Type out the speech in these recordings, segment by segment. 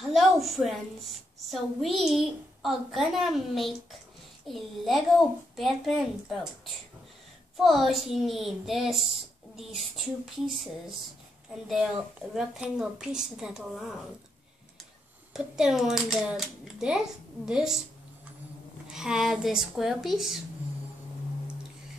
Hello friends, so we are gonna make a Lego Batman boat. First you need this, these two pieces and they're rectangle pieces that are long. Put them on the, this, this, have this square piece.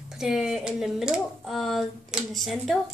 Put it in the middle, uh, in the center.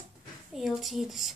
You'll see this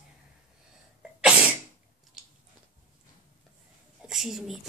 excuse me.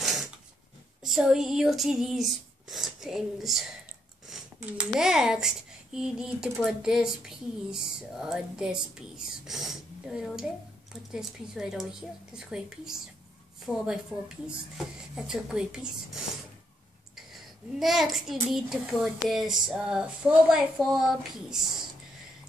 So you'll see these things. Next, you need to put this piece on this piece. Right over there. Put this piece right over here. This gray piece. 4 by 4 piece. That's a gray piece. Next, you need to put this uh, 4 by 4 piece.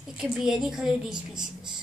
It can be any color of these pieces.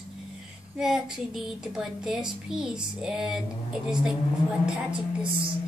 Next, we need to put this piece, and it is like attaching this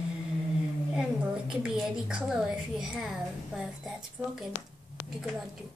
angle. It can be any color if you have, but if that's broken, you cannot do.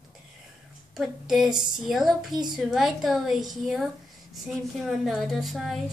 Put this yellow piece right over here. Same thing on the other side.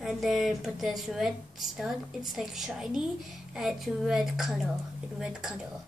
And then put this red stud. It's like shiny, and it's red color. In red color.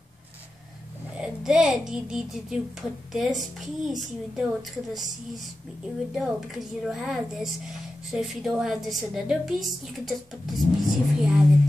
And then you need to do put this piece, even though it's gonna seize, even though because you don't have this. So if you don't have this another piece, you can just put this piece if you have it.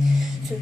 So.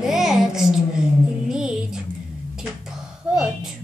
Next, you need to put,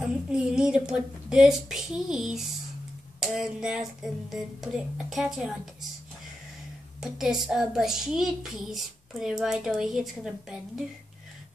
um, you need to put this piece and that, and then put it, attach it on this. Put this uh, machine piece, put it right over here. It's gonna bend.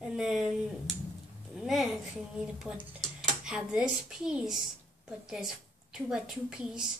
And then next you need to put have this piece, put this two by two piece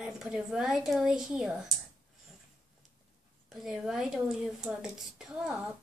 and put it right over here. Put it right over here from its top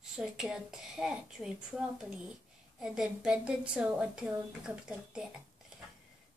so it can attach very properly and then bend it so until it becomes like that.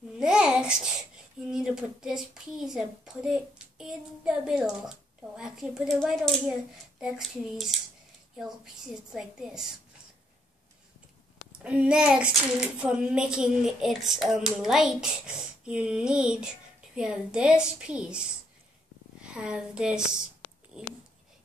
Next, you need to put this piece and put it in the middle. So actually put it right over here next to these yellow pieces like this. Next, for making its um, light, you need to have this piece, have this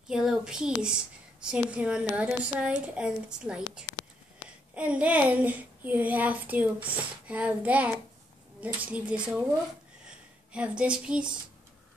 yellow piece, same thing on the other side, and it's light. And then you have to have that, let's leave this over, have this piece,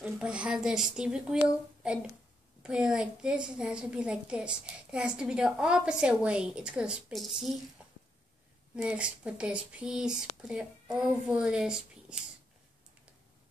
and have the steering wheel, and put it like this, it has to be like this. It has to be the opposite way. It's going to spin, see? Next, put this piece, put it over this piece.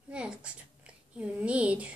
Next, you need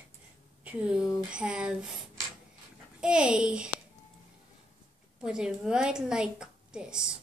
to have a, put it right like this.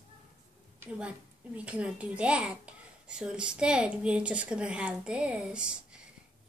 But we cannot do that. So instead, we're just going to have this,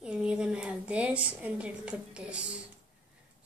and we're going to have this, and then put this.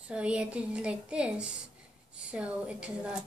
So you have to do like this, so it does not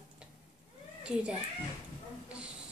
do that.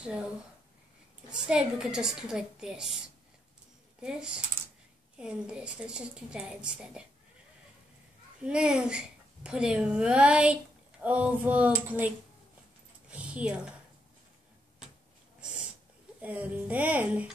So instead we could just do like this. This and this. Let's just do that instead. Then put it right over like here. And then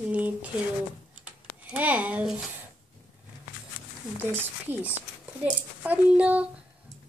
you need to have this piece. Put it under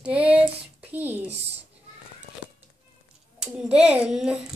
this piece. And then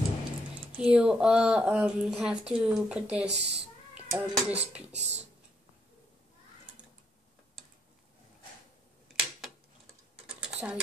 you uh, um, have to put this um, this piece. Sorry.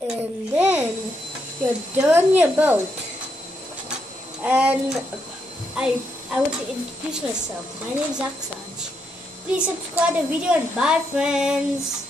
And then you're done your boat and I I want to introduce myself. My name is Aksaj. Please subscribe the video and bye friends.